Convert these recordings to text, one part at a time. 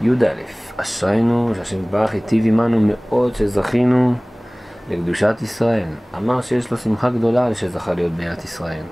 י"א, אשרינו שהשם יתברך היטיב עמנו מאוד שזכינו לקדושת ישראל. אמר שיש לו שמחה גדולה על שזכה להיות בארץ ישראל.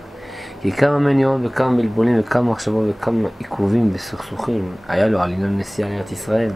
כי כמה מניעות וכמה בלבולים וכמה מחשבות וכמה עיכובים וסכסוכים היה לו על עניין נסיעה לארץ ישראל.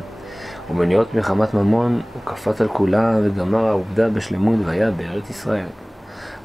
ומניעות מחמת ממון הוא קפץ על כולה וגמר העובדה בשלמות והיה בארץ ישראל.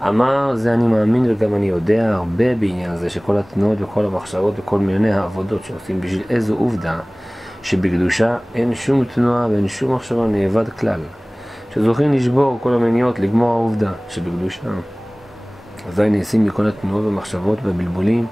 אמר זה אני מאמין וגם אני יודע הרבה בעניין זה שכל התנועות וכל המחשבות וכל מיני העבודות שעושים בשביל איזו עובדה שבקדושה אין שום תנועה ואין שום מחשבה נאבד כלל. שזוכים לשבור כל המניעות, לגמור העובדה שבקדושה. אזי נעשים מכל התנועות והמחשבות והבלבולים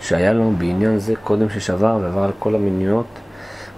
שהיה לו בעניין זה קודם ששבר ועבר על כל המניעות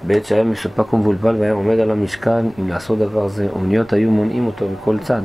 בעת שהיה מסופק ומבולבל והיה עומד על המשקל אם לעשות דבר זה, ומניעות היו מונעים אותו מכל צד.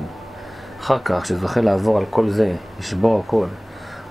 אחר כך, שזוכה לעבור על כל זה, לשבור הכל,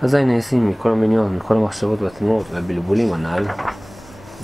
אזי נעשים מכל המניעות, מכל המחשבות והתנועות והבלבולים הנ"ל,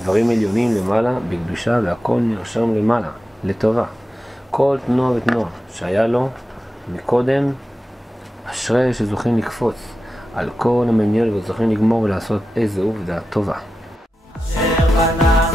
דברים עליונים למעלה בקדושה והכל נרשם למעלה, לטובה. כל תנועה ותנועה שהיה לו מקודם, אשרי שזוכים לקפוץ על כל המניעות וזוכים לגמור ולעשות איזה עובדה טובה. אשר בנה